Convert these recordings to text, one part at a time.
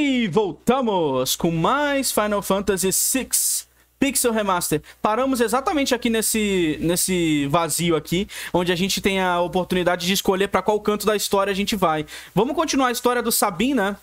E voltamos com mais Final Fantasy VI Pixel Remaster. Paramos exatamente aqui nesse, nesse vazio aqui, onde a gente tem a oportunidade de escolher para qual canto da história a gente vai. Vamos continuar a história do Sabin, né?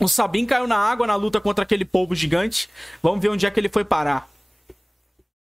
O Sabin caiu na água na luta contra aquele polvo gigante. Vamos ver onde é que ele foi parar.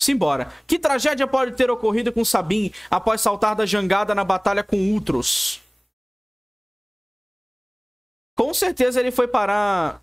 Simbora. Que tragédia pode ter ocorrido com Sabin após saltar da jangada na batalha com Ultros? Com certeza ele foi parar...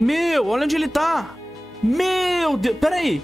Meu, olha onde ele tá. Meu Deus, peraí.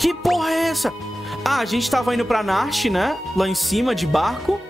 Que porra é essa? Ah, a gente tava indo pra Narsh, né? Lá em cima, de barco.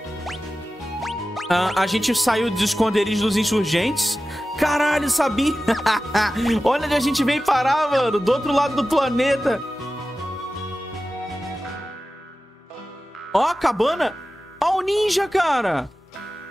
Ah, a gente saiu do esconderijo dos insurgentes. Caralho, sabia? Olha onde a gente veio parar, mano. Do outro lado do planeta. Ó, a cabana. Ó, o ninja, cara.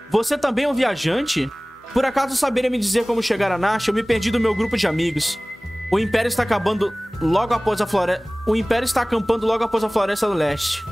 Você também é um viajante? Por acaso saberia me dizer como chegar a Nash? Eu me perdi do meu grupo de amigos. O Império está acabando logo após a floresta... O Império está acampando logo após a Floresta do Leste.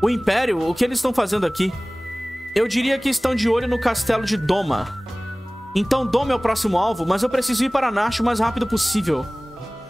O Império? O que eles estão fazendo aqui? Eu diria que estão de olho no castelo de Doma. Então Doma é o próximo alvo, mas eu preciso ir para Nash o mais rápido possível.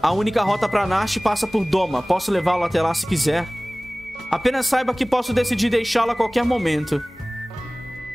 A única rota para Nash passa por Doma. Posso levá-lo até lá se quiser. Apenas saiba que posso decidir deixá-lo a qualquer momento.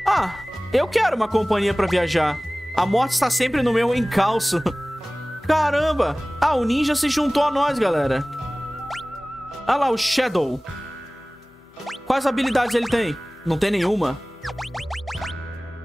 Ah, eu quero uma companhia para viajar. A morte está sempre no meu encalço. Caramba! Ah, o ninja se juntou a nós, galera. Ah lá, o Shadow. Quais habilidades ele tem? Não tem nenhuma.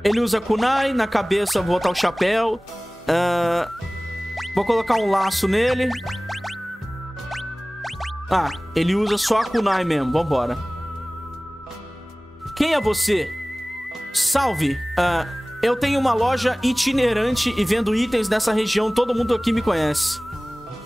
Ele usa kunai, na cabeça vou botar o chapéu. Uh, vou colocar um laço nele. Ah, ele usa só a kunai mesmo. Vambora. Quem é você? Salve! Uh, eu tenho uma loja itinerante e vendo itens nessa região. Todo mundo aqui me conhece.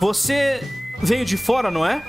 Você veio de fora, não é?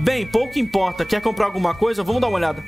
Bem, pouco importa. Quer comprar alguma coisa? Vamos dar uma olhada.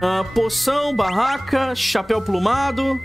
Uh, poção, barraca, chapéu plumado.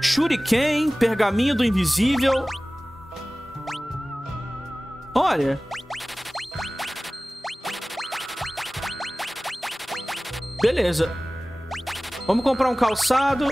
Shuriken, pergaminho do invisível. Olha. Beleza. Vamos comprar um calçado.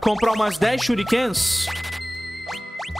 Comprar umas 10 shurikens.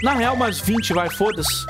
Na real, umas 20, vai, foda-se.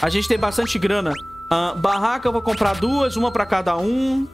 A gente tem bastante grana. Uh, barraca, eu vou comprar duas. Uma pra cada um.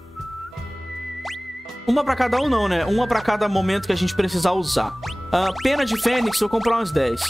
Uma pra cada um não, né? Uma pra cada momento que a gente precisar usar. Uh, pena de fênix, eu vou comprar umas 10.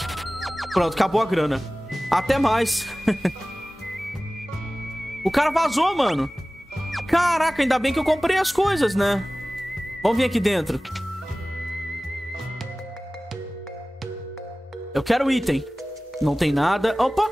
Pronto, acabou a grana. Até mais. o cara vazou, mano. Caraca, ainda bem que eu comprei as coisas, né? Vamos vir aqui dentro. Eu quero item. Não tem nada. Opa!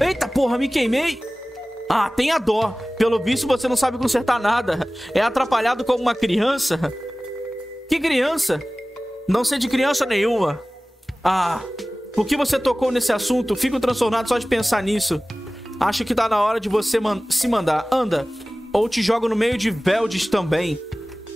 Eita porra, me queimei. Ah, tem a dó. Pelo visto, você não sabe consertar nada. É atrapalhado como uma criança. Que criança? Não sei de criança nenhuma. Ah, por que você tocou nesse assunto? Fico transtornado só de pensar nisso. Acho que tá na hora de você man se mandar. Anda. Ou te jogo no meio de Veldes também.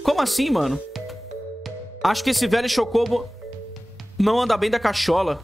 Como assim, mano? Acho que esse velho Chocobo não anda bem da cachola.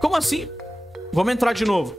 Como assim? Vamos entrar de novo.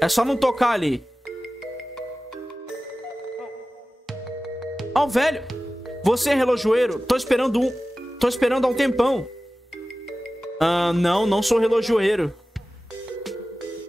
É só não tocar ali. Ó, oh, velho. Você é relojoeiro? Tô esperando um... Tô esperando há um tempão. Ah, não, não sou relojoeiro.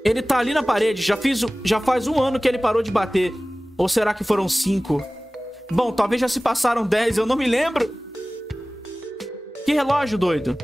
Ele tá ali na parede. Já, fiz, já faz um ano que ele parou de bater. Ou será que foram cinco? Bom, talvez já se passaram dez. Eu não me lembro. Que relógio, doido?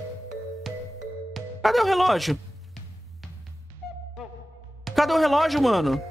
Cadê o relógio? Cadê o relógio, mano?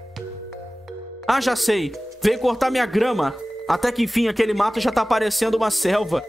Ah, já sei. Veio cortar minha grama. Até que enfim, aquele mato já tá parecendo uma selva.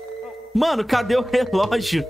Mano, cadê o relógio?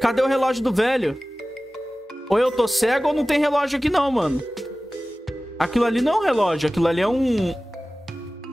Cadê o relógio do velho? Ou eu tô cego ou não tem relógio aqui não, mano. Aquilo ali não é um relógio, aquilo ali é um...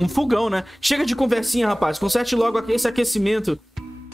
Um fogão, né? Chega de conversinha, rapaz. Conserte logo esse aquecimento.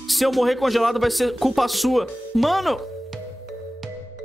Se eu morrer congelado, vai ser culpa sua. Mano!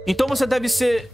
Então você deve ser...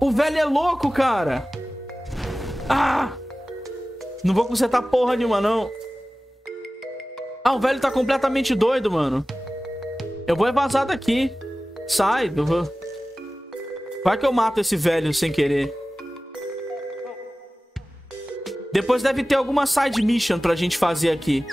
O velho é louco, cara. Ah! Não vou consertar porra nenhuma, não. Ah, o velho tá completamente doido, mano. Eu vou vazar daqui. Sai. Vou... Vai que eu mato esse velho sem querer. Depois deve ter alguma side mission pra gente fazer aqui.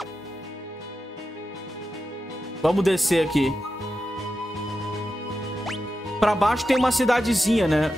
Vamos descer aqui. Pra baixo tem uma cidadezinha, né?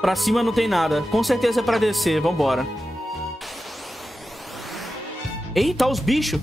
Pra cima não tem nada. Com certeza é pra descer. Vambora. Eita, os bichos.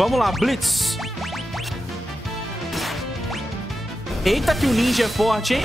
Vamos lá, Blitz. Eita, que o ninja é forte, hein?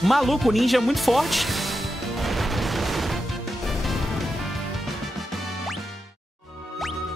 Maluco, o ninja é muito forte.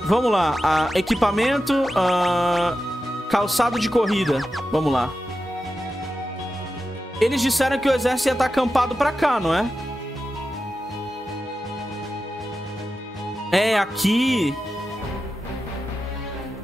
Vamos lá. Ah, equipamento. Ah, calçado de corrida. Vamos lá. Eles disseram que o exército ia estar acampado pra cá, não é? É, aqui.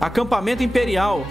Acampamento imperial.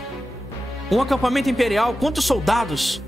Um acampamento imperial. Quantos soldados?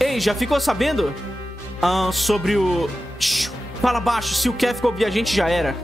Ei, já ficou sabendo? Ah, sobre o... Fala baixo, se o Kefka ouvir a gente já era.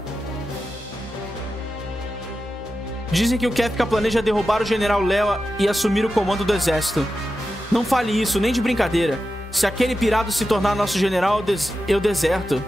Dizem que o Kefka planeja derrubar o General Lewa e assumir o comando do exército. Não fale isso, nem de brincadeira. Se aquele pirado se tornar nosso general, eu deserto.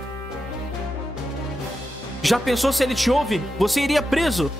Já pensou se ele te ouve? Você iria preso.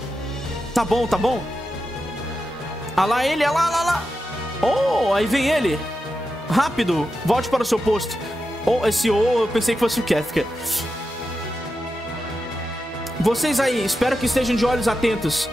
Tá bom, tá bom. Ah lá ele, ah lá, ah lá, ah lá. Oh, aí vem ele. Rápido, volte para o seu posto. Oh, esse ou eu pensei que fosse o Kefka. Vocês aí, espero que estejam de olhos atentos.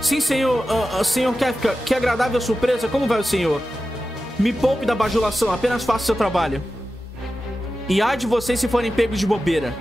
Sim, senhor, uh, uh, senhor Kefka, que agradável surpresa. Como vai o senhor? Me poupe da bajulação, apenas faça seu trabalho. E há de vocês se forem pegos de bobeira.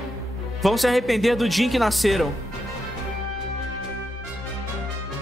Vão se arrepender do dia em que nasceram.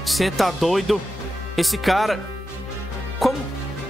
Você tá doido? Esse cara... Como...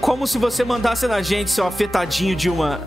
Como se você mandasse na gente, seu afetadinho de uma...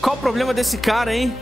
Qual o problema desse cara, hein?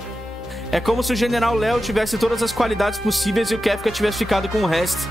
É como se o General Léo tivesse todas as qualidades possíveis e o Kefka tivesse ficado com o resto.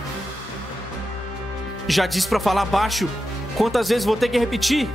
Já disse pra falar baixo. Quantas vezes vou ter que repetir?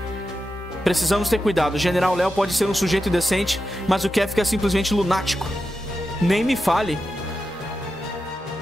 Precisamos ter cuidado. O General Léo pode ser um sujeito decente, mas o Kefka é simplesmente lunático. Nem me fale.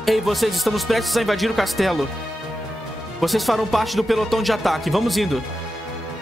Ei, vocês, estamos prestes a invadir o castelo. Vocês farão parte do pelotão de ataque. Vamos indo.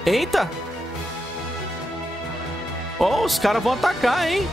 Eita! Oh, os caras vão atacar, hein?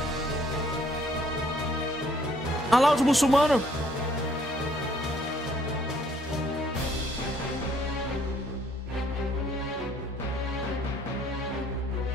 Olha lá os muçulmanos.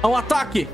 Olha um ataque.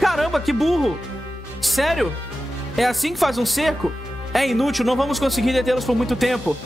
Caramba, que burro. Sério? É assim que faz um cerco? É inútil, não vamos conseguir detê-los por muito tempo.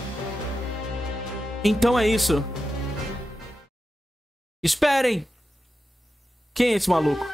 Então é isso. Esperem! Quem é esse maluco?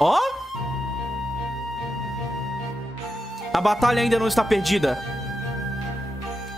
Ó! Oh? A batalha ainda não está perdida.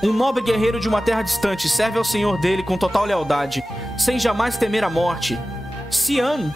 Um nobre guerreiro de uma terra distante serve ao senhor dele com total lealdade, sem jamais temer a morte. Cian!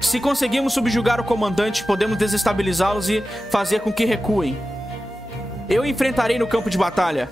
Se conseguirmos subjugar o comandante, podemos desestabilizá-los e fazer com que recuem. Eu enfrentarei no campo de batalha.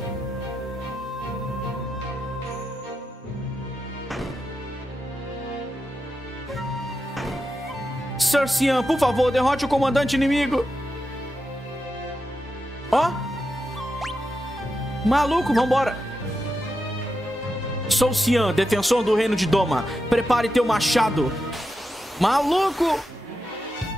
Sir Cian, por favor, derrote o comandante inimigo. Ó. Maluco, vambora. Sou Cian, defensor do reino de Doma. Prepare teu machado. Maluco.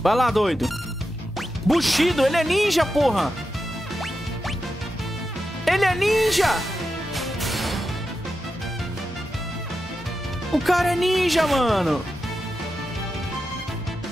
Vai lá, doido. Bushido, ele é ninja, porra. Ele é ninja! O cara é ninja, mano!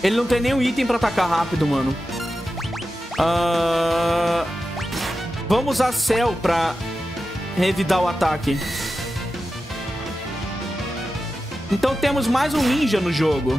Ele não tem nenhum item pra atacar rápido, mano. Uh... Vamos usar Cell pra revidar o ataque. Então temos mais um ninja no jogo.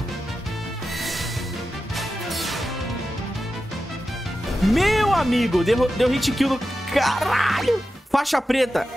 Meu amigo, deu, deu hit kill no... Caralho! Faixa preta.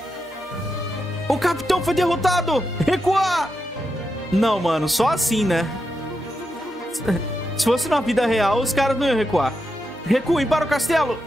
O capitão foi derrotado. Recuar. Não, mano, só assim, né? Se fosse na vida real, os caras não iam recuar. Recuem para o castelo.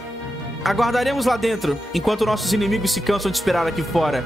Aguardaremos lá dentro, enquanto nossos inimigos se cansam de esperar aqui fora.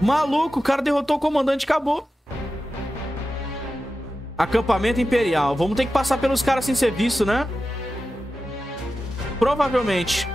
Maluco, o cara derrotou o comandante e acabou. Acampamento Imperial. Vamos ter que passar pelos caras sem ser visto, né? Provavelmente.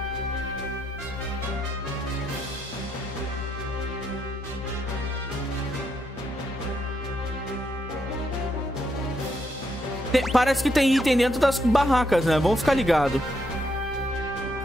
Parece que tem item dentro das barracas, né? Vamos ficar ligado.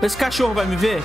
Esse cachorro vai me ver?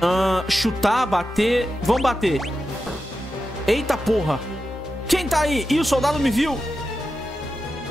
Ahn, chutar, bater. Vamos bater. Eita porra. Quem tá aí? Ih, o soldado me viu.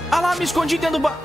Ah lá, me escondi dentro do ba...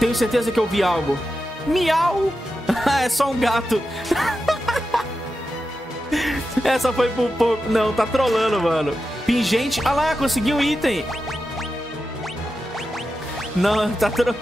Tenho certeza que eu vi algo. Miau. é só um gato. Essa foi por pouco. Não, tá trolando, mano. Pingente. Ah lá, conseguiu um item. Não, tá trolando.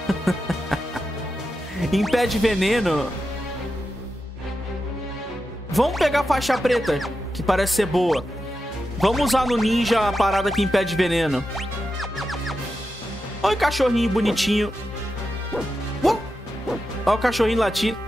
Impede veneno. Vamos pegar a faixa preta, que parece ser boa. Vamos usar no ninja a parada que impede veneno. Olha o cachorrinho bonitinho. Olha o cachorrinho latindo.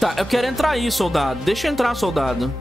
Tá, eu quero entrar aí, soldado. Deixa eu entrar, soldado.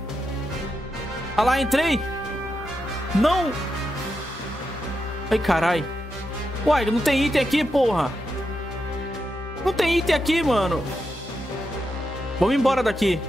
Ah lá, entrei. Não. Ai, carai. Uai, não tem item aqui, porra. Não tem item aqui, mano. Vamos embora daqui.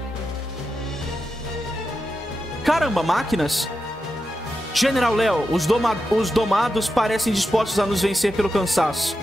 Caramba, máquinas. General Léo, os, doma os domados parecem dispostos a nos vencer pelo cansaço.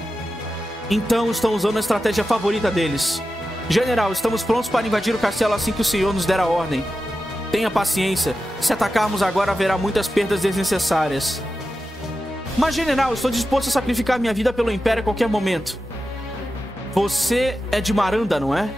Então estão usando a estratégia favorita deles. General, estamos prontos para invadir o castelo assim que o senhor nos der a ordem. Tenha paciência. Se atacarmos agora, haverá muitas perdas desnecessárias. Mas, general, estou disposto a sacrificar minha vida pelo Império a qualquer momento. Você é de Maranda, não é?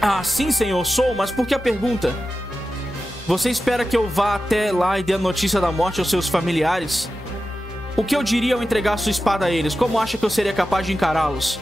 Ah, sim, senhor, sou, mas por que a pergunta? Você espera que eu vá até lá e dê a notícia da morte aos seus familiares? O que eu diria ao entregar sua espada a eles? Como acha que eu seria capaz de encará-los?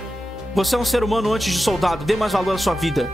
Você é um ser humano antes de soldado, dê mais valor à sua vida.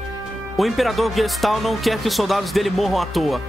O Imperador Gestal não quer que os soldados dele morram à toa.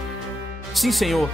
Sim, senhor.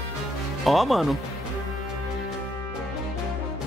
Ó, oh, mano.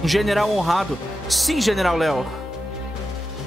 Um general honrado. Sim, General Léo.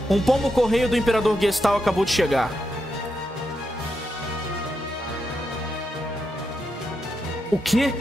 Um pombo correio do Imperador Gestal acabou de chegar. O quê?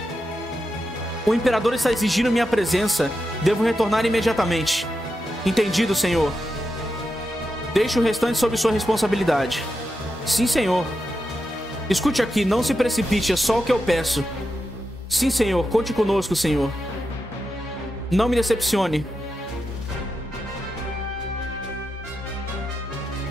O Imperador está exigindo minha presença. Devo retornar imediatamente. Entendido, senhor. Deixe o restante sob sua responsabilidade. Sim, senhor. Escute aqui, não se precipite, é só o que eu peço. Sim, senhor, conte conosco, senhor. Não me decepcione.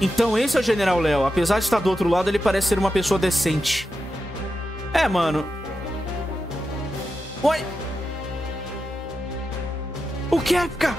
Então esse é o General Léo. Apesar de estar do outro lado, ele parece ser uma pessoa decente. É, mano. Oi! O que é, cara?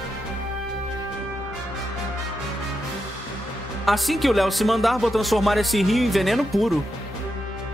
Assim que o Léo se mandar, vou transformar esse rio em veneno puro.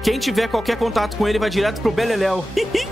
Quem tiver qualquer contato com ele vai direto pro Beleléu.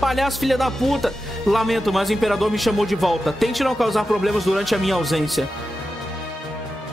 Palhaço, filha da puta. Lamento, mas o Imperador me chamou de volta. Tente não causar problemas durante a minha ausência.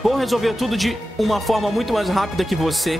Vou resolver tudo de uma forma muito mais rápida que você.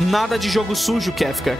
Nada de jogo sujo, Kefka.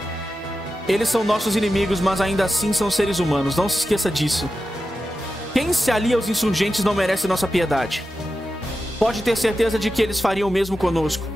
Eles são nossos inimigos, mas ainda assim são seres humanos. Não se esqueça disso. Quem se alia aos insurgentes não merece nossa piedade. Pode ter certeza de que eles fariam o mesmo conosco.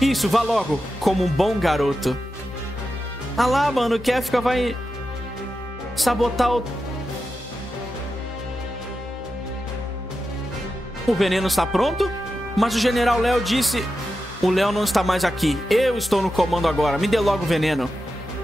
Isso, vá logo, como um bom garoto. Ah lá, mano, o Kefka vai sabotar o... O veneno está pronto? Mas o General Léo disse... O Léo não está mais aqui. Eu estou no comando agora. Me dê logo o veneno.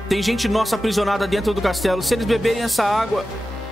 Tem gente nossa aprisionada dentro do castelo. Se eles beberem essa água...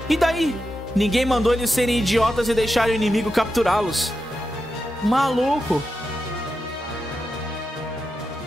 E daí? Ninguém mandou eles serem idiotas e deixarem o inimigo capturá-los. Maluco.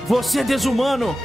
Você é desumano.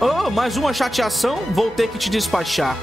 Oh, mais uma chateação? Vou ter que te despachar.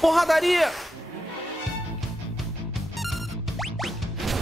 Porradaria!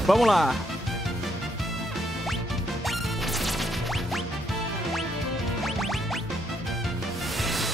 Vamos lá.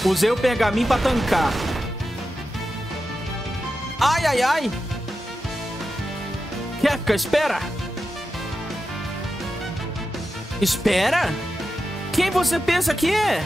Usei o pergaminho pra tancar. Ai, ai, ai. Kefka, espera. Espera? Quem você pensa que é?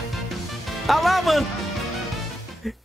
Ah lá, mano.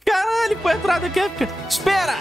Caralho, foi atrás da Kefka. Espera.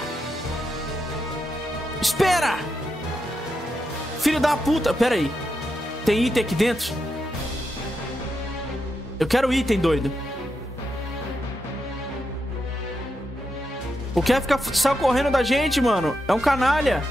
Espera. Filho da puta. Pera aí. Tem item aqui dentro? Eu quero item, doido. O Kev fica, saiu correndo da gente, mano. É um canalha.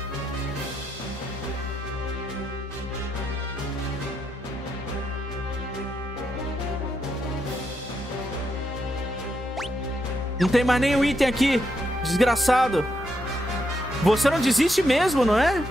Não tem mais nenhum item aqui. Desgraçado. Você não desiste mesmo, não é?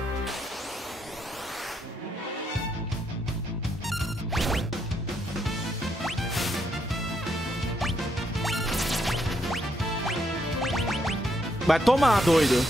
Vai tomar, doido.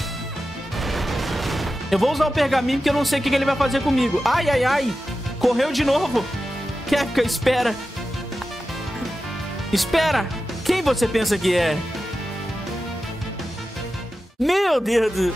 Eu vou usar o pergaminho porque eu não sei o que ele vai fazer comigo. Ai, ai, ai. Correu de novo. Kefka, espera. Espera. Quem você pensa que é? Meu Deus.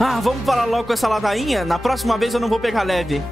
Ah, vamos parar logo com essa ladainha? Na próxima vez eu não vou pegar leve.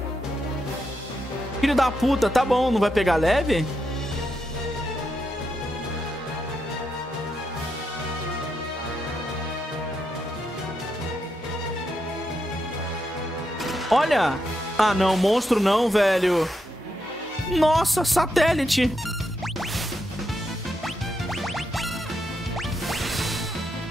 Filho da puta, tá bom, não vai pegar leve? Olha! Ah, não, monstro não, velho. Nossa, satélite.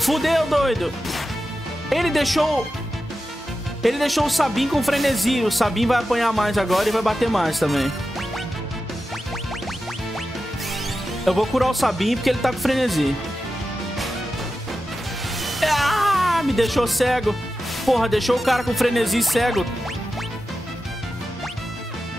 Fudeu, doido. Ele deixou... Ele deixou o Sabin com frenesi. O Sabin vai apanhar mais agora e vai bater mais também. Eu vou curar o Sabin porque ele tá com frenesi. Me deixou cego. Porra, deixou o cara com frenesi cego.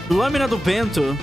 Lâmina do Bento.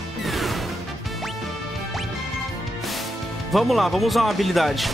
Vamos lá, vamos usar uma habilidade.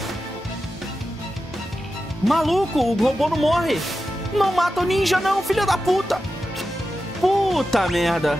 Maluco, o robô não morre. Não mata o ninja não, filha da puta. Puta merda.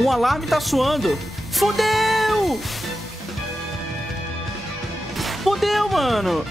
Um alarme tá suando. Fudeu! Fudeu, mano.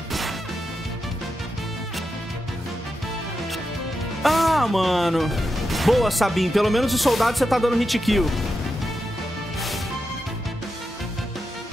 Ah, mano. Boa, Sabin. Pelo menos os soldados você tá dando hit kill.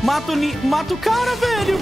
Mata o, ni... Mata o cara, velho.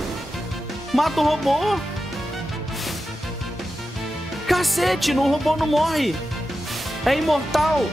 Mata o robô. Cacete, no robô não morre. É imortal.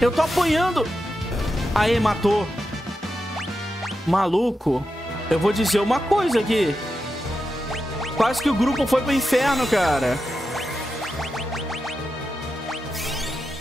Eu tô apanhando. Aê, matou. Maluco. Eu vou dizer uma coisa aqui. Quase que o grupo foi pro inferno, cara.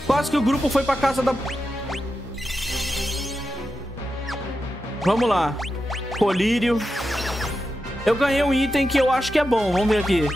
Quase que o grupo foi pra casa da... Vamos lá. Colírio. Eu ganhei um item que eu acho que é bom. Vamos ver aqui.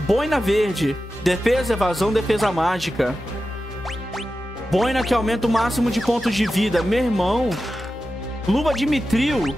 Boina verde. Defesa, evasão, defesa mágica. Boina que aumenta o máximo de pontos de vida. Meu irmão. Luva de mitril.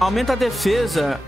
Aumenta a defesa.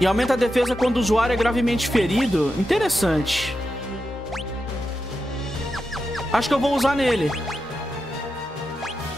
E aumenta a defesa quando o usuário é gravemente ferido. Interessante. Acho que eu vou usar nele.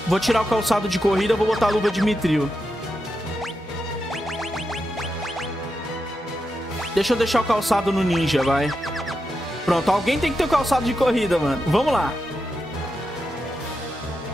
Vou tirar o calçado de corrida, vou botar a luva de mitril. Deixa eu deixar o calçado no ninja, vai. Pronto, alguém tem que ter o calçado de corrida, mano. Vamos lá.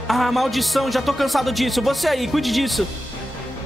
Ah, maldição, já tô cansado disso. Você aí, cuide disso.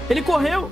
Ele correu.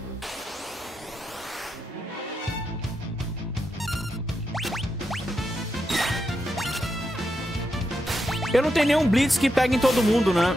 Eu não tenho nenhum Blitz que pegue em todo mundo, né?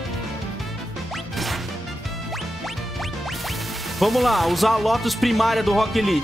Vamos lá, usar a Lotus primária do Rock Lee.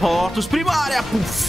Lotus primária, puf.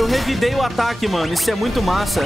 Eu revidei o ataque, mano. Isso é muito massa.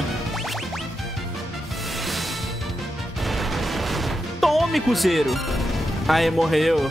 Tome, Cruzeiro. Aê, morreu.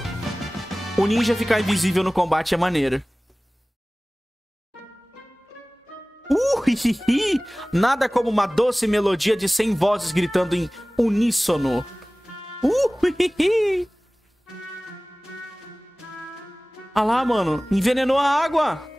O ninja ficar invisível no combate é maneiro. Nada como uma doce melodia de 100 vozes gritando em uníssono. Uh, ah lá, mano. Envenenou a água.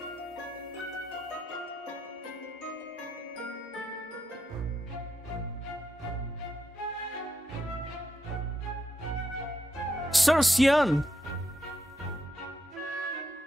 Cercian.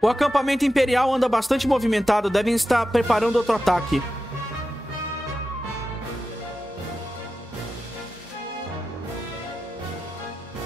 O O acampamento imperial anda bastante movimentado. Devem estar preparando outro ataque.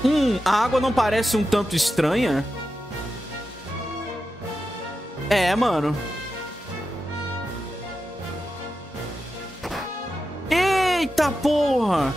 Hum, a água não parece um tanto estranha? É, mano. Eita porra!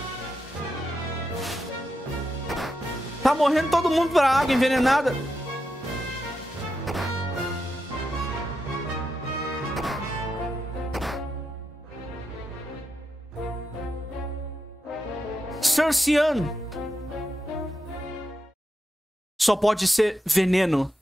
Tá morrendo todo mundo pra água envenenada. Cercian. Só pode ser veneno.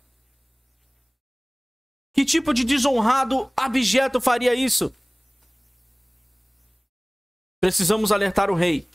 Que tipo de desonrado abjeto faria isso? Precisamos alertar o rei.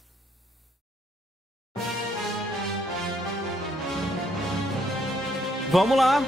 Vamos lá.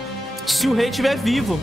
Se o rei estiver vivo.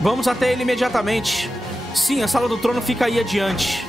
Vamos até ele imediatamente. Sim, a sala do trono fica aí adiante.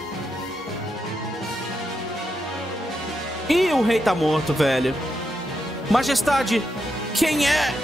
Ih, o rei tá morto, velho. Majestade, quem é?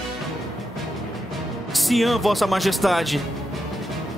Cian, vossa majestade.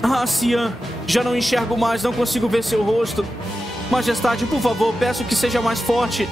Ah, Cian, já não enxergo mais, não consigo ver seu rosto. Majestade, por favor, peço que seja mais forte.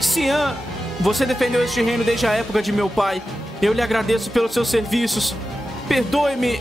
Cian, você defendeu este reino desde a época de meu pai. Eu lhe agradeço pelos seus serviços. Perdoe-me.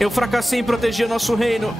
Eu fracassei em proteger nosso reino.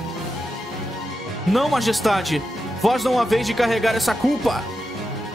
Não, majestade. Vós não haveis de carregar essa culpa.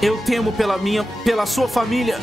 Eu temo pela minha, pela sua família.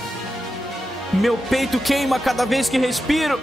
Meu peito queima cada vez que respiro.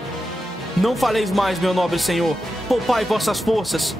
Não faleis mais, meu nobre senhor. Poupai vossas forças.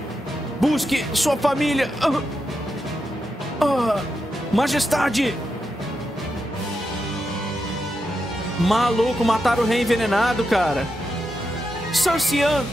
Busque sua família. Ah. Ah. Majestade! Maluco, mataram o rei envenenado, cara. Sarcian!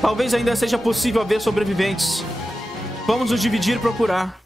Talvez ainda seja possível haver sobreviventes. Vamos nos dividir e procurar.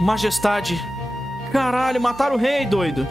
Majestade. Caralho, mataram o rei, doido.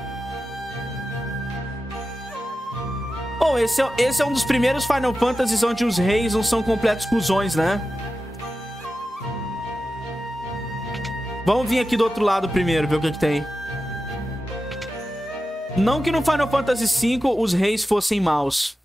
Oh, esse é, esse é um dos primeiros Final Fantasies onde os reis não são completos cuzões, né? Vamos vir aqui do outro lado primeiro, ver o que, que tem. Não que no Final Fantasy V os reis fossem maus.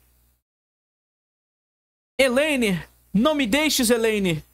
Elaine! Não me deixes, Elaine!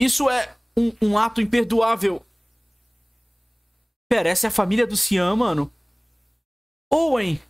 Isso é um, um ato imperdoável. Pera, essa é a família do Cian, mano. Owen!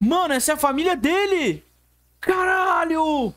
Mano, essa é a família dele! Caralho!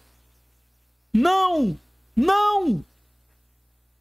Não! Não!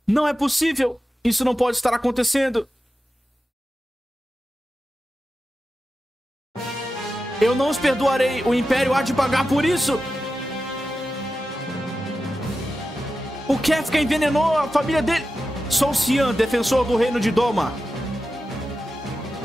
Não é possível! Isso não pode estar acontecendo! Eu não os perdoarei! O Império há de pagar por isso! O Kefka envenenou a família dele! Sou Cian, defensor do reino de Doma.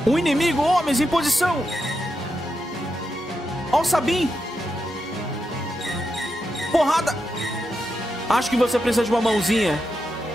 Um inimigo, homens em posição! Ó o Sabin! Porrada! Acho que você precisa de uma mãozinha.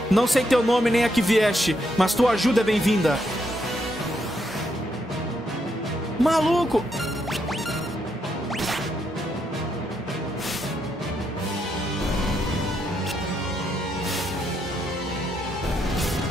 Não sei teu nome nem a que vieste, mas tua ajuda é bem-vinda. Maluco!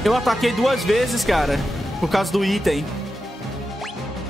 Eu ataquei duas vezes, cara. Por causa do item.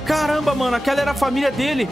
Caramba, mano. Aquela era a família dele.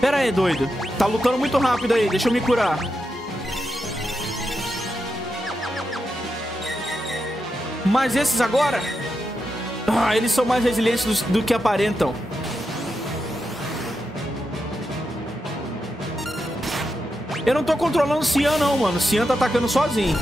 Pera aí, doido. Tá lutando muito rápido aí. Deixa eu me curar. Mas esses agora... Ah, eles são mais resilientes do, do que aparentam. Eu não tô controlando o Cian, não, mano. O Cian tá atacando sozinho.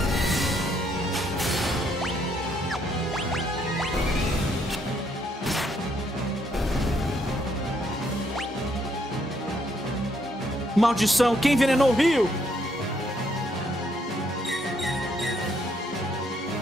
Maldição, quem envenenou o rio?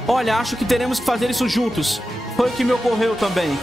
Olha, acho que teremos que fazer isso juntos. Foi o que me ocorreu também.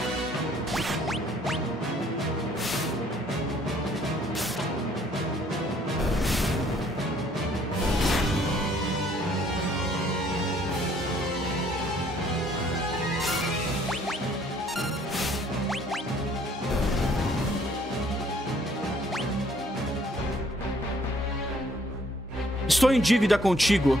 Dívida contigo.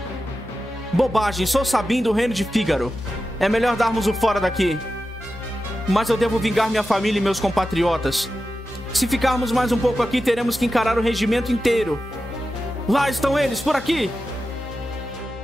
Bobagem, sou Sabim do reino de Fígaro. É melhor darmos o fora daqui. Mas eu devo vingar minha família e meus compatriotas. Se ficarmos mais um pouco aqui, teremos que encarar o regimento inteiro. Lá estão eles, por aqui!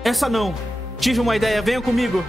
Essa não. Tive uma ideia, venha comigo.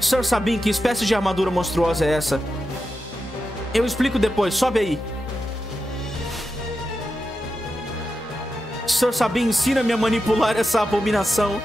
Sir Sabin, que espécie de armadura monstruosa é essa? Eu explico depois, sobe aí. Sir Sabin, ensina-me a manipular essa abominação.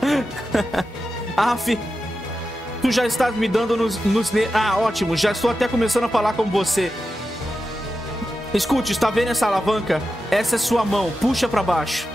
Aff, tu já estás me dando nos, nos... Ah, ótimo, já estou até começando a falar com você. Escute, está vendo essa alavanca? Essa é sua mão, puxa pra baixo.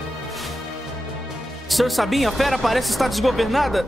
Sr. Sabin, a fera parece estar desgovernada.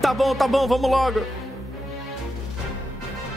Tá bom, tá bom, vamos logo.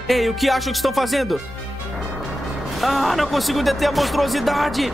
Ei, o que acham que estão fazendo? Ah, não consigo deter a monstruosidade.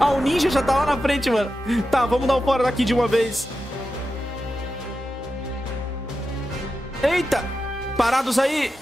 Ah, o ninja já tá lá na frente, mano. Tá, vamos dar um fora daqui de uma vez. Eita! Parados aí!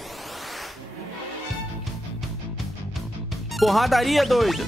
Porradaria, doido.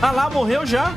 Ah lá, morreu já?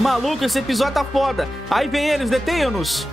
Maluco, esse episódio tá foda. Aí vem eles, detenham-nos.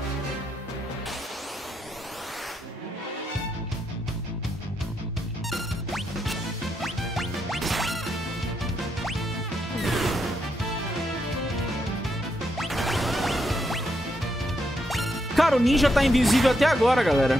Cara, o ninja tá invisível até agora, galera.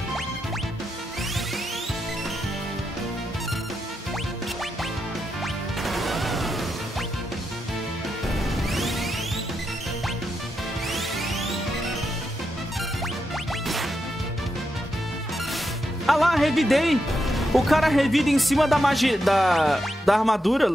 O cara revida em cima da magia... Da, da armadura.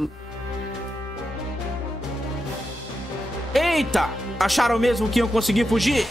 Eita! Acharam mesmo que iam conseguir fugir?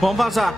Vamos vazar.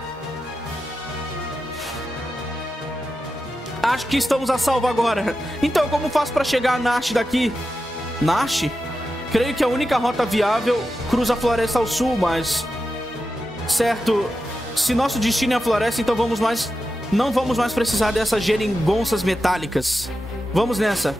Acho que estamos a salvo agora. Então, como faço para chegar a Nash daqui? Nash? Creio que a única rota viável cruza a floresta ao sul, mas... Certo, se nosso destino é a floresta, então vamos mais... Não vamos mais precisar dessas geringonças metálicas. Vamos nessa.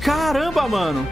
Caramba, mano.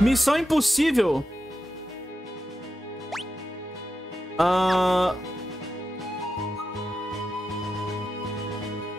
Missão impossível. Uh...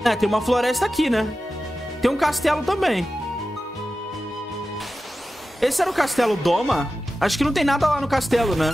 É, tem uma floresta aqui, né? Tem um castelo também. Esse era o castelo Doma? Acho que não tem nada lá no castelo, né?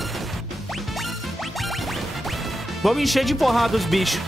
Vamos encher de porrada os bichos.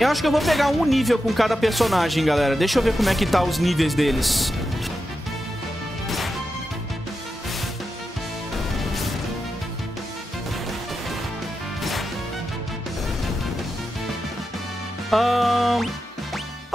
Eu acho que eu vou pegar um nível com cada personagem, galera. Deixa eu ver como é que tá os níveis deles.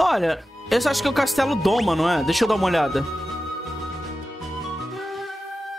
Olha, esse acho que é o Castelo Doma, não é? Deixa eu dar uma olhada.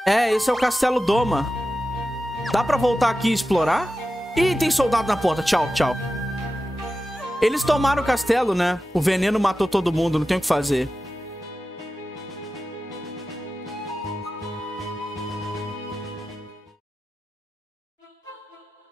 É, esse é o Castelo Doma. Dá pra voltar aqui e explorar? Ih, tem soldado na porta. Tchau, tchau. Eles tomaram o castelo, né? O veneno matou todo mundo, não tem o que fazer.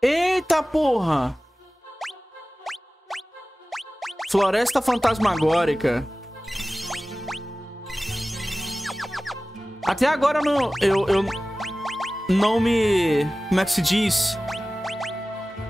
Eita porra! Floresta Fantasmagórica. Até agora não, eu, eu não me... Como é que se diz?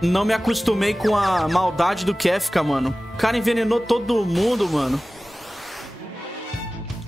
Não me acostumei com a maldade do Kefka, mano. O cara envenenou todo mundo, mano.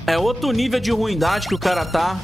É outro nível de ruindade que o cara tá.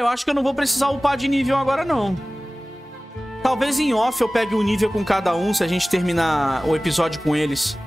Cara, eu acho que eu não vou precisar upar de nível agora, não. Talvez em off eu pegue um nível com cada um se a gente terminar o episódio com eles.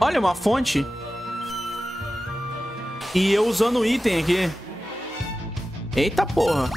Olha, uma fonte. E eu usando o item aqui. Eita porra.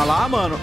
Olha lá, mano.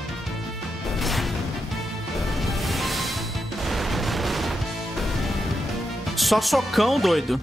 Só socão, doido.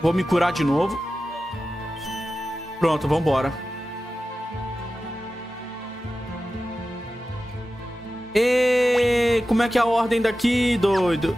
Vou me curar de novo. Pronto, vambora. E como é que é a ordem daqui, doido?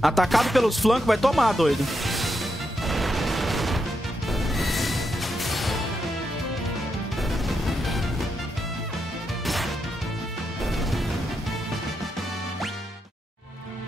Atacado pelos flancos, vai tomar, doido.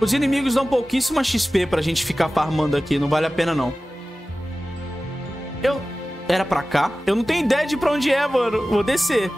Os inimigos dão pouquíssima XP pra gente ficar farmando aqui. Não vale a pena, não. Eu... Era pra cá? Eu não tenho ideia de pra onde é, mano. Vou descer.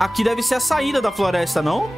Aqui deve ser a saída da floresta, não?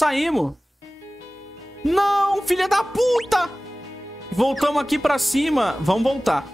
Saímos. Não, filha da puta! Voltamos aqui pra cima. Vamos voltar.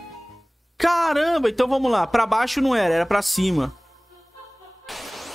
Caramba, então vamos lá. Pra baixo não era, era pra cima.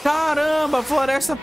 Caramba, floresta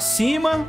cima.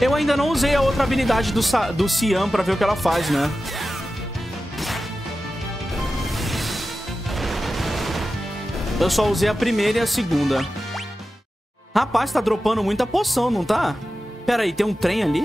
Eu ainda não usei a outra habilidade do, do Cian pra ver o que ela faz, né? Eu só usei a primeira e a segunda. Rapaz, tá dropando muita poção, não tá? Pera aí, tem um trem ali?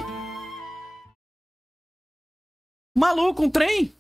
Maluco, um trem?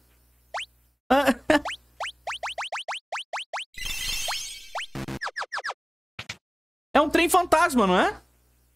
É um trem fantasma, não é?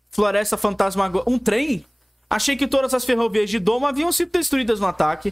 Floresta fantasma... Um trem? Achei que todas as ferrovias de Doma haviam sido destruídas no ataque.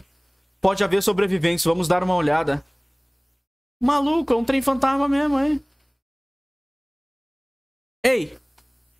Pode haver sobreviventes, vamos dar uma olhada. Maluco, é um trem fantasma mesmo, hein? Ei,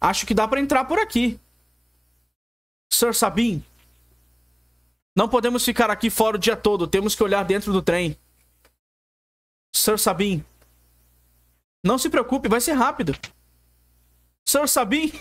acho que dá pra entrar por aqui. Sir Sabin, não podemos ficar aqui fora o dia todo. Temos que olhar dentro do trem. Sir Sabin, não se preocupe, vai ser rápido. Sir Sabin,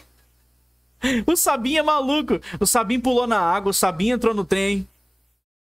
o Sabin é maluco. O Sabin pulou na água, o Sabin entrou no trem.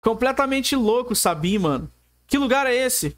Completamente louco o Sabin, mano. Que lugar é esse?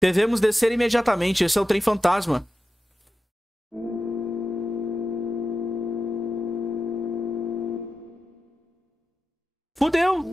Devemos descer imediatamente. Esse é o trem fantasma. Fudeu!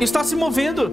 Está se movendo.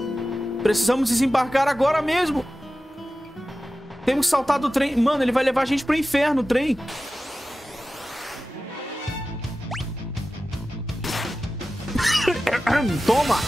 Precisamos desembarcar agora mesmo. Temos que saltar do trem. Mano, ele vai levar a gente pro inferno, o trem. Toma!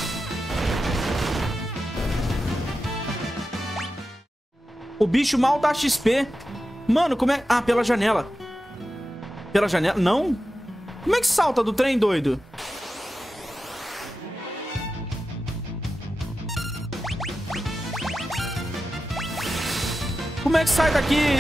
O bicho mal dá XP. Mano, como é... Ah, pela janela. Pela janela? Não? Como é que salta do trem, doido? Como é que sai daqui?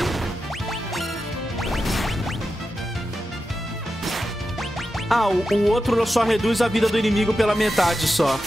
Ah, o, o outro só reduz a vida do inimigo pela metade só.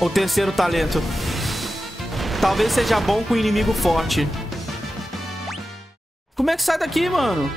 O terceiro talento. Talvez seja bom com inimigo forte. Como é que sai daqui, mano?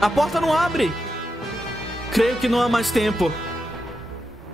A porta não abre. Creio que não há mais tempo.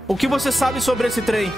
O que você sabe sobre esse trem?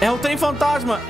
É o trem fantasma.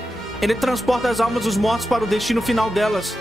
Ele transporta as almas dos mortos para o destino final delas.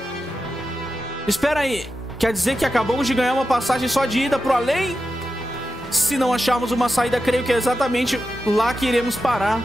Espera aí. Quer dizer que acabamos de ganhar uma passagem só de ida pro além? Se não acharmos uma saída, creio que é exatamente lá que iremos parar.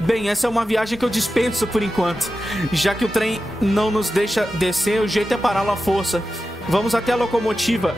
Bem, essa é uma viagem que eu dispenso por enquanto. Já que o trem não nos deixa descer, o jeito é pará-lo à força. Vamos até a locomotiva.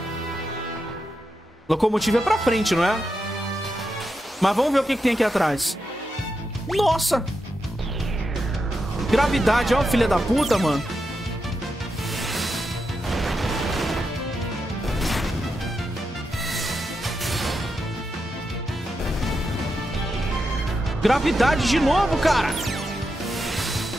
Locomotiva é pra frente, não é? Mas vamos ver o que, que tem aqui atrás. Nossa! Gravidade, ó, filha da puta, mano. Gravidade de novo, cara.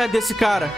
É desse cara?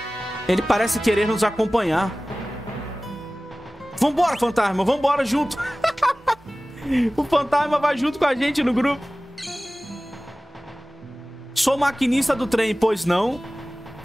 Ele parece querer nos acompanhar. Vambora, fantasma. Vambora junto. O fantasma vai junto com a gente no grupo. Sou maquinista do trem, pois não?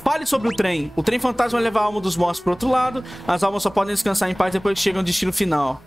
Fale sobre o trem. O trem fantasma leva a alma dos mortos pro outro lado. As almas só podem descansar em paz depois que chegam ao destino final.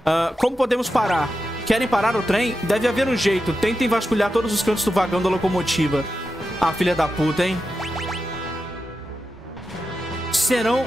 Uh, como podemos parar? Querem parar o trem? Deve haver um jeito. Tentem vasculhar todos os cantos do vagão da locomotiva. Ah, filha da puta, hein? Serão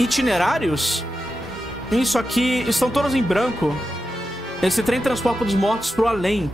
itinerários? Isso aqui estão todos em branco. Esse trem transporta os mortos pro além.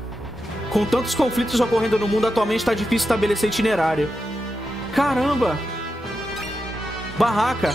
Com tantos conflitos ocorrendo no mundo, atualmente está difícil estabelecer itinerário. Caramba! Barraca.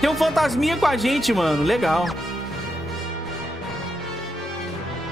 Tem um fantasminha com a gente, mano. Legal.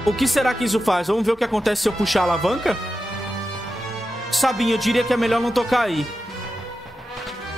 O que será que isso faz? Vamos ver o que acontece se eu puxar a alavanca? Sabinho, eu diria que é melhor não tocar aí.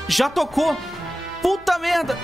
Já tocou! Puta merda!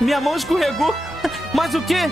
Minha mão escorregou. Mas o quê?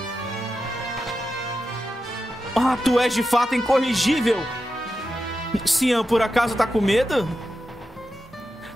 Ah, tu és de fato incorrigível. Cian, por acaso tá com medo?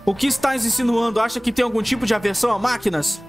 O que estás insinuando? Acha que tem algum tipo de aversão a máquinas?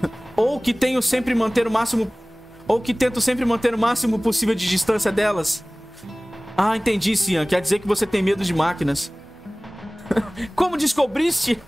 Ou que tenho sempre manter o máximo... Ou que tento sempre manter o máximo possível de distância delas? Ah, entendi, Cian. Quer dizer que você tem medo de máquinas. Como descobriste?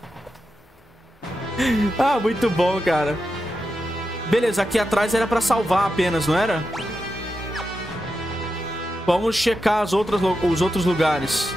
ah, muito bom, cara. Beleza, aqui atrás era pra salvar apenas, não era? Vamos checar as outras, os outros lugares.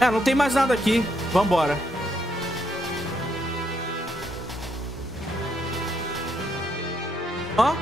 É, não tem mais nada aqui. Vambora. Ó,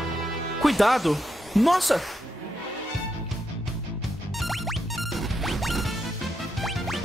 cuidado. Nossa!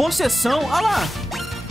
Possessão? Olha lá!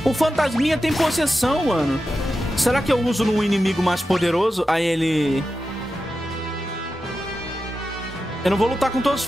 O fantasminha tem possessão, mano. Será que eu uso num inimigo mais poderoso? Aí ele... Eu não vou lutar com todos...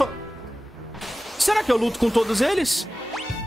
Será que eu luto com todos eles?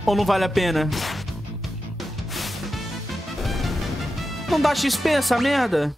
Ou não vale a pena? Não dá XP essa merda?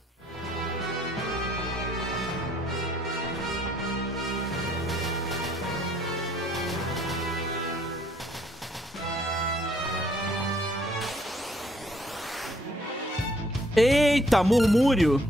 Eita, murmúrio.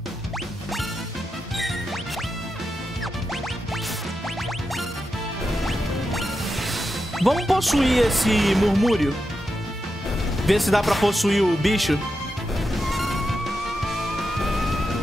Vamos possuir esse murmúrio. Ver se dá pra possuir o bicho.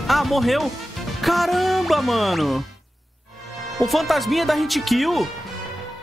Ah, morreu. Caramba, mano. O fantasminha da hit kill.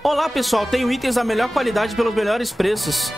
Olá, pessoal. Tenho itens da melhor qualidade pelos melhores preços.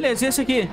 Beleza, e esse aqui?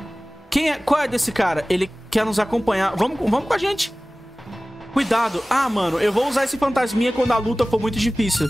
Quem é? Qual é desse cara? Ele quer nos acompanhar. Vamos, vamos com a gente. Cuidado. Ah, mano, eu vou usar esse fantasminha quando a luta for muito difícil.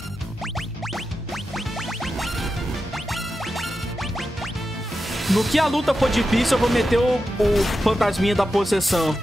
No que a luta for difícil, eu vou meter o, o fantasminha da possessão.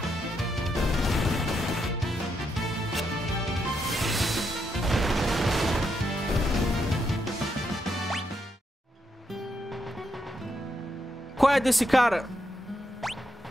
desse cara?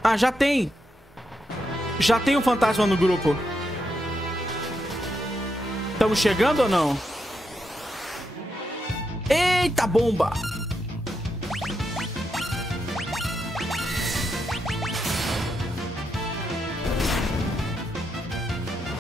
Ah, já tem. Já tem um fantasma no grupo. Estamos chegando ou não? Eita bomba!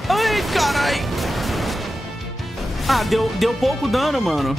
Ai, carai! Ah, deu, deu pouco dano, mano.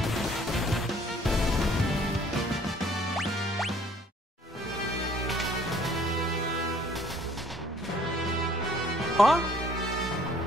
Ó.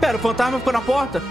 Pera, o fantasma ficou na porta.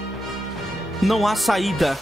Não há saída.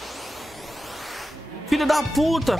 Filho da puta.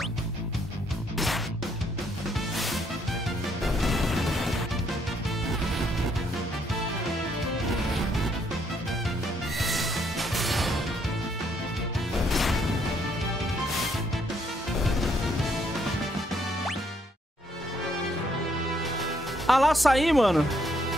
Ah lá, saí, mano.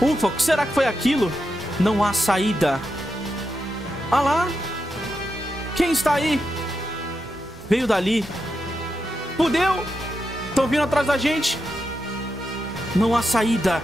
Ufa, o que será que foi aquilo? Não há saída. Ah lá. Quem está aí? Veio dali. Fudeu. Estão vindo atrás da gente. Não há saída.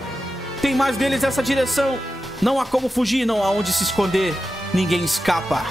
Tem mais deles nessa direção. Não há como fugir, não há onde se esconder. Ninguém escapa.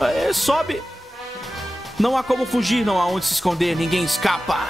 É, sobe. Não há como fugir, não há onde se esconder. Ninguém escapa.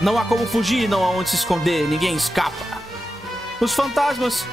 Não há como fugir, não há onde se esconder. Ninguém escapa. Os fantasmas,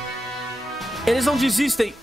eles não desistem.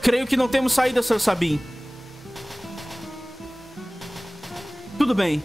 Creio que não temos saída, Sr. Sabin. Tudo bem.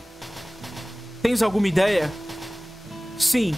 Tens alguma ideia? Sim.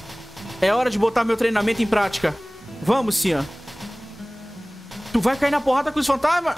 É hora de botar meu treinamento em prática. Vamos, Cian. Tu vai cair na porrada com os fantasmas?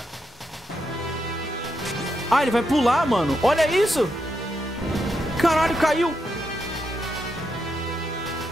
Ah, ele vai pular, mano. Olha isso. Caralho, caiu.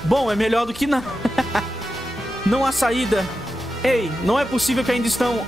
Bom, é melhor do que nada. não há saída. Ei, não é possível que ainda estão...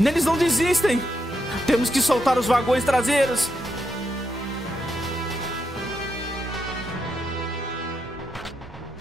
Eles não desistem. Temos que soltar os vagões traseiros.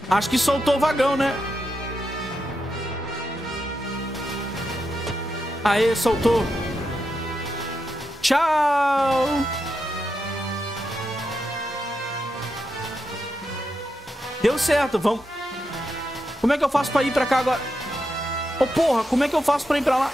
Acho que soltou o vagão, né? Aê, soltou. Tchau! Deu certo, vamos... Como é que eu faço pra ir pra cá agora? Ô, oh, porra, como é que eu faço pra ir pra lá?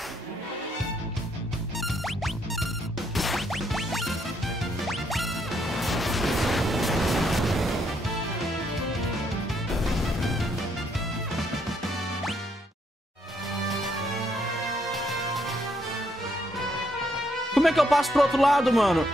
Como é que eu passo pro outro lado, mano?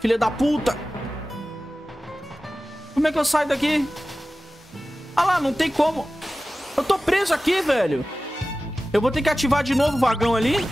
Filha da puta. Como é que eu saio daqui? Ah lá, não tem como. Eu tô preso aqui, velho. Eu vou ter que ativar de novo o vagão ali.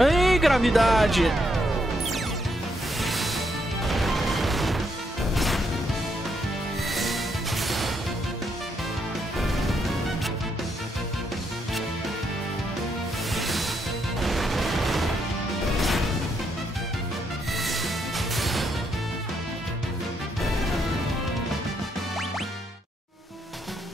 Ei, gravidade.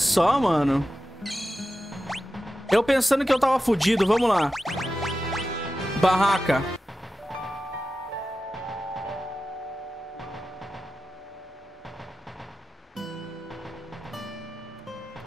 Só, mano. Eu pensando que eu tava fudido. Vamos lá. Barraca.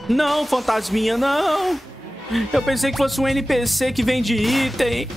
Não, fantasminha, não. Eu pensei que fosse um NPC que vende item.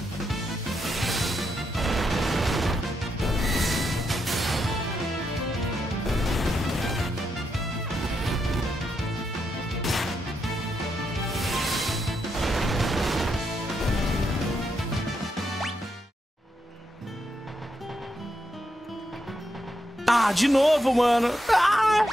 De novo, mano. Ah!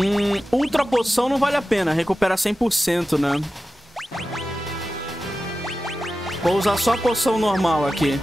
Hum, ultra poção não vale a pena. Recupera 100%, né? Vou usar só a poção normal aqui.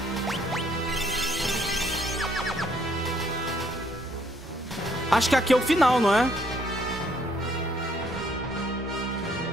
Acho que aqui é o final, não é?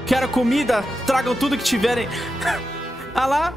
Quero comida. Tragam tudo que tiverem. ah lá.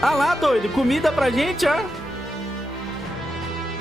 Ah lá, doido. Comida pra gente, ó.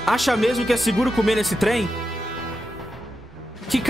Acha mesmo que é seguro comer nesse trem?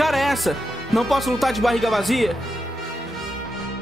Cara é essa? Não posso lutar de barriga vazia?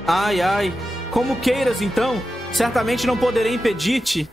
Ai, ai. Como queiras, então. Certamente não poderei impedir-te.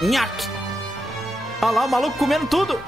Nhaque. Olha lá, o maluco comendo tudo.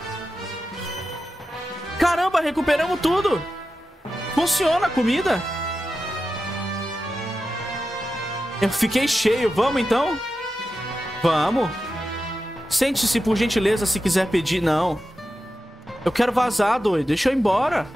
Caramba, recuperamos tudo. Funciona a comida. Eu fiquei cheio. Vamos, então? Vamos. Sente-se, por gentileza, se quiser pedir. Não. Eu quero vazar, doido. Deixa eu ir embora.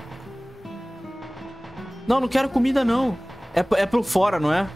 Não, não quero comida, não. É, é pro fora, não é?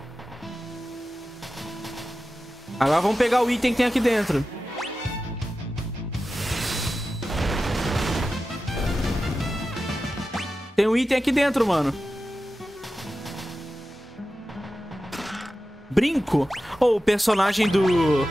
Agora vamos pegar o item que tem aqui dentro. Tem um item aqui dentro, mano. Brinco? Ou oh, o personagem do...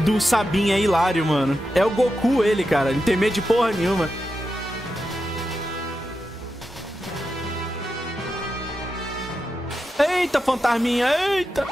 Do Sabin é hilário, mano. É o Goku ele, cara. Não tem medo de porra nenhuma. Eita, fantasminha, eita!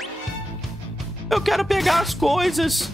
Eu quero pegar as coisas.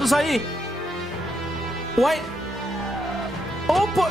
Parados aí! Uai! Opa!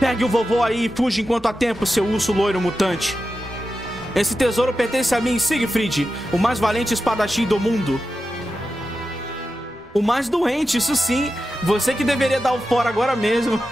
Pegue o vovô aí e fuja enquanto há tempo, seu urso loiro mutante. Esse tesouro pertence a mim, Siegfried, o mais valente espadachim do mundo. O mais doente, isso sim. Você que deveria dar o fora agora mesmo.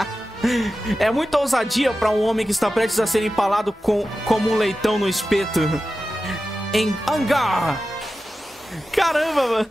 é muita ousadia para um homem que está prestes a ser empalado com, como um leitão no espeto. Em Angar! Caramba, mano!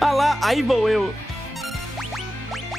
Ah lá, aí vou eu.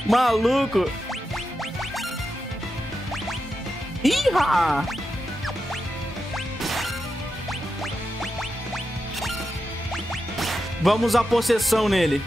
Maluco. Iha! Vamos à possessão nele.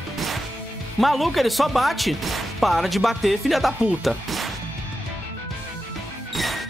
Maluco, ele só bate. Para de bater, filha da puta.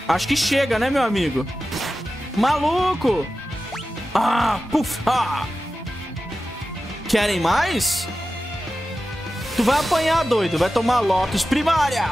Acho que chega, né, meu amigo? Maluco! Ah, puf! Ah. Querem mais? Tu vai apanhar, doido. Vai tomar Lotus primária.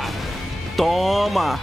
Toma.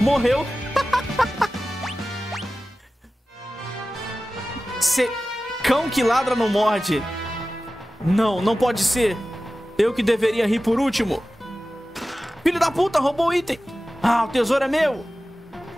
Morreu. Cê... Cão que ladra não morde. Não, não pode ser. Eu que deveria rir por último. Filho da puta, roubou o item. Ah, o tesouro é meu.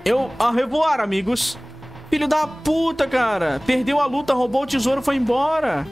Eu a revoar, amigos. Filho da puta, cara. Perdeu a luta, roubou o tesouro, foi embora.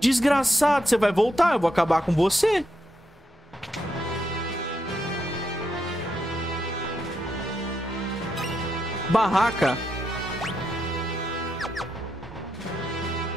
Desgraçado, você vai voltar, eu vou acabar com você. Barraca.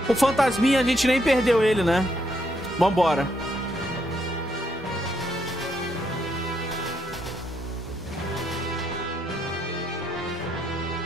O fantasminha a gente nem perdeu ele, né? Vambora.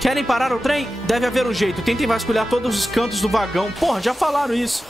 Querem parar o trem? Deve haver um jeito. Tentem vasculhar todos os cantos do vagão. Porra, já falaram isso.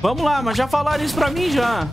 Vamos lá, mas já falaram isso pra mim já.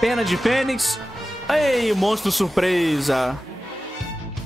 Pena de Fênix. Ei, monstro surpresa.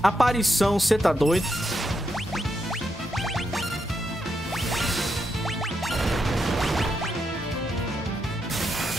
Aparição, você tá doido?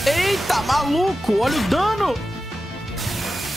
Eita, maluco! Olha o dano!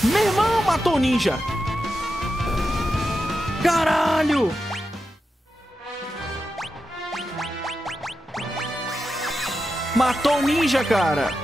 Meu irmão matou o ninja! Caralho! Matou o ninja, cara!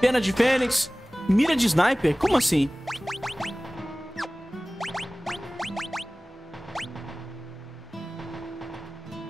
Pena de Fênix. Mira de sniper? Como assim?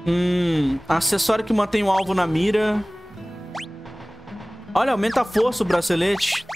Hum, acessório que mantém o alvo na mira. Olha, aumenta a força o bracelete.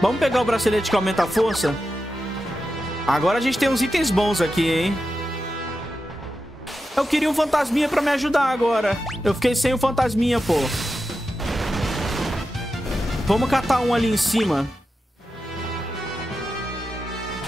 Vamos pegar o bracelete que aumenta a força? Agora a gente tem uns itens bons aqui, hein? Eu queria um fantasminha pra me ajudar agora. Eu fiquei sem o fantasminha, pô. Vamos catar um ali em cima.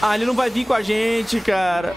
Ah, ele não vai vir com a gente, cara.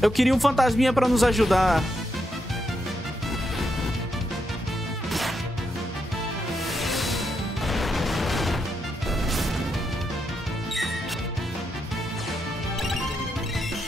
Eu queria um fantasminha pra nos ajudar.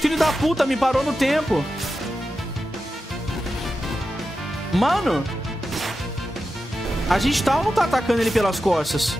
Filho da puta, me parou no tempo. Mano. A gente tá ou não tá atacando ele pelas costas?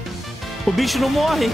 O bicho não morre.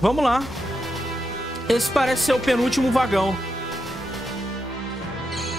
Vamos lá. Esse parece ser o penúltimo vagão.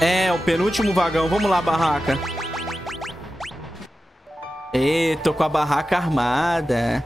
É, o penúltimo vagão. Vamos lá, barraca. Tô com a barraca armada.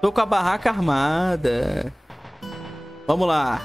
Tô com a barraca armada. Vamos lá.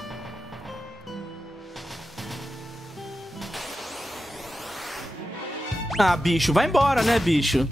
Ah, bicho, vai embora, né, bicho?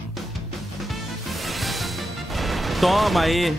Toma aí.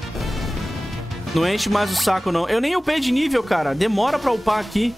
Não enche mais o saco, não. Eu nem upei de nível, cara. Demora pra upar aqui.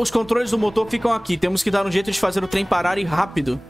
Os controles do motor ficam aqui. Temos que dar um jeito de fazer o trem parar e rápido.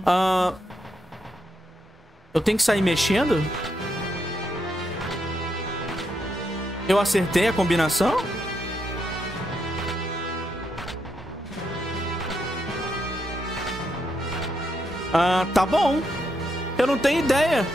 Uh... Eu tenho que sair mexendo? Eu acertei a combinação? Ah, tá bom. Eu não tenho ideia.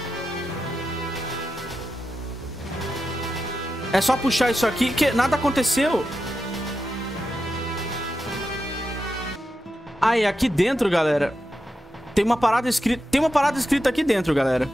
É só puxar isso aqui, que nada aconteceu. Aí, aqui dentro, galera, tem uma parada escrita... Tem uma parada escrita aqui dentro, galera.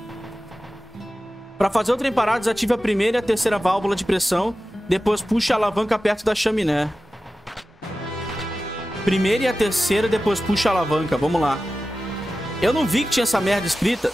Pra fazer o trem parar, desative a primeira e a terceira válvula de pressão. Depois puxa a alavanca perto da chaminé. Primeira e a terceira, depois puxa a alavanca. Vamos lá. Eu não vi que tinha essa merda escrita.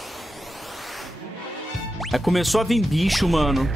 Aí começou a vir bicho, mano.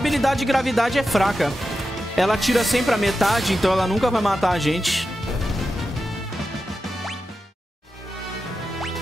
Habilidade de gravidade é fraca. Ela tira sempre a metade, então ela nunca vai matar a gente.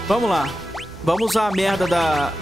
Vamos lá. Vamos usar a merda da,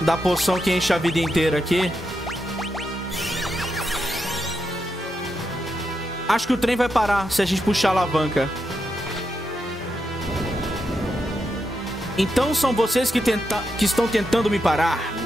da poção que enche a vida inteira aqui. Acho que o trem vai parar se a gente puxar a alavanca. Então são vocês que, tenta que estão tentando me parar.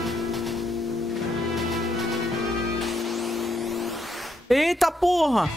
Eita porra!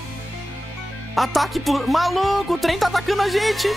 Ataque por... Maluco, o trem tá atacando a gente!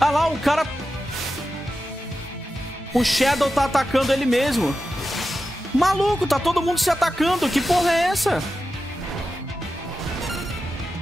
Ah lá, o cara... O Shadow tá atacando ele mesmo. Maluco, tá todo mundo se atacando. Que porra é essa?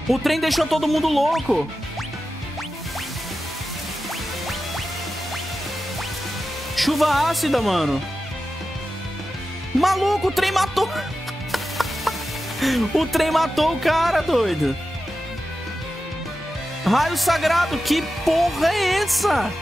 O trem deixou todo mundo louco. Chuva ácida, mano. Maluco, o trem matou. o trem matou o cara, doido. Raio sagrado, que porra é essa?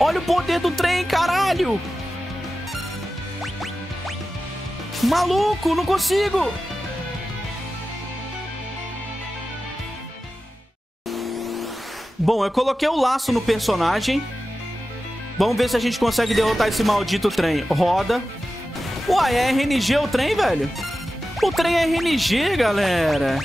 Olha o poder do trem, caralho. Maluco, não consigo. Bom, eu coloquei o laço no personagem. Vamos ver se a gente consegue derrotar esse maldito trem. Roda. Uai, é RNG o trem, velho? O trem é RNG, galera.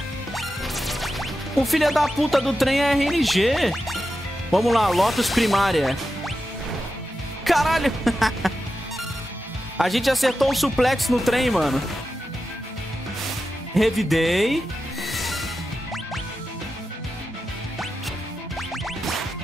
O filho da puta do trem é RNG. Vamos lá, Lotus primária. Caralho. a gente acertou o suplex no trem, mano. Revidei.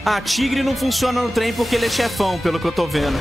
Ah, tigre não funciona no trem porque ele é chefão, pelo que eu tô vendo.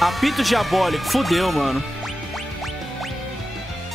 Apito diabólico. Fudeu, mano.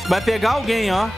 Vai pegar alguém, ó.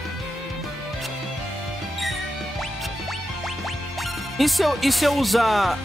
E se eu, e se eu usar...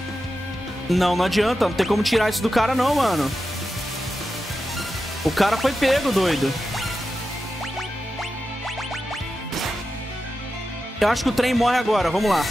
Não, não adianta. Não tem como tirar isso do cara, não, mano. O cara foi pego, doido. Eu acho que o trem morre agora. Vamos lá.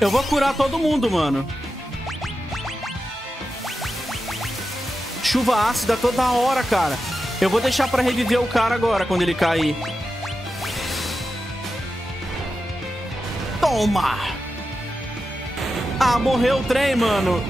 Eu vou curar todo mundo, mano. Chuva ácida toda hora, cara. Eu vou deixar pra reviver o cara agora, quando ele cair. Toma! Ah, morreu o trem, mano.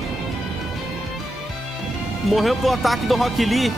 Morreu pro ataque do Rock Lee.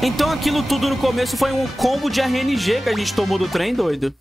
Então aquilo tudo no começo foi um combo de RNG que a gente tomou do trem, doido.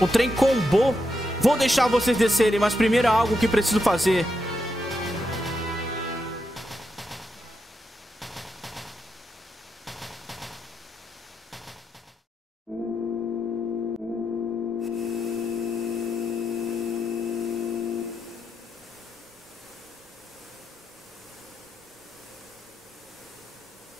O trem combou. Vou deixar vocês descerem, mas primeiro há algo que preciso fazer.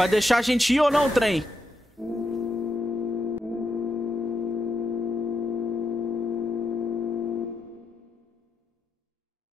Vai deixar a gente ir ou não, trem?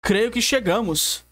Creio que chegamos.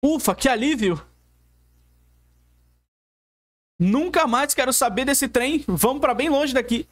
Ufa, que alívio! Nunca mais quero saber desse trem. Vamos para bem longe daqui.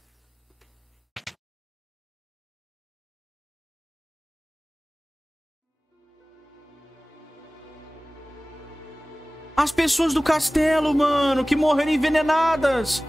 As pessoas do castelo, mano, que morreram envenenadas.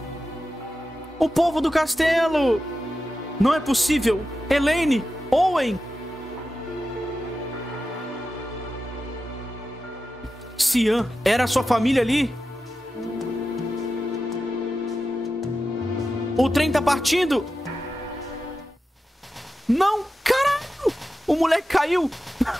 O povo do castelo. Não é possível. Elaine, Owen. Cian, era sua família ali? O trem tá partindo. Não, caralho. O moleque caiu.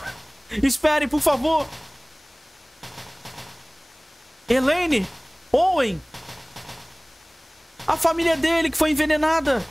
Espere, por favor. Elaine! Owen! A família dele que foi envenenada!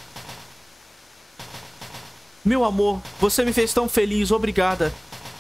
Meu amor, você me fez tão feliz, obrigada.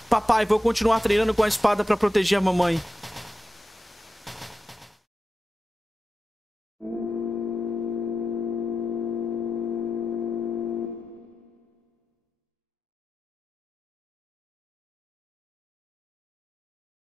Papai, vou continuar treinando com a espada para proteger a mamãe.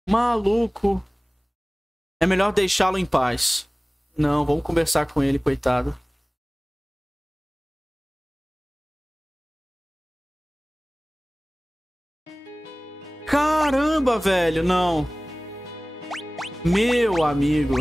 Maluco. É melhor deixá-lo em paz. Não, vamos conversar com ele, coitado. Caramba, velho, não. Meu amigo.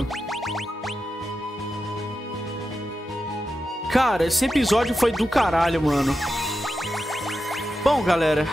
Cara, esse episódio foi do caralho, mano. Bom, galera.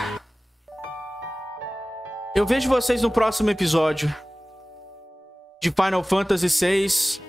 Eu vejo vocês no próximo episódio de Final Fantasy VI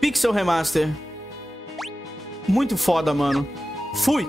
Pixel Remaster. Muito foda, mano. Fui!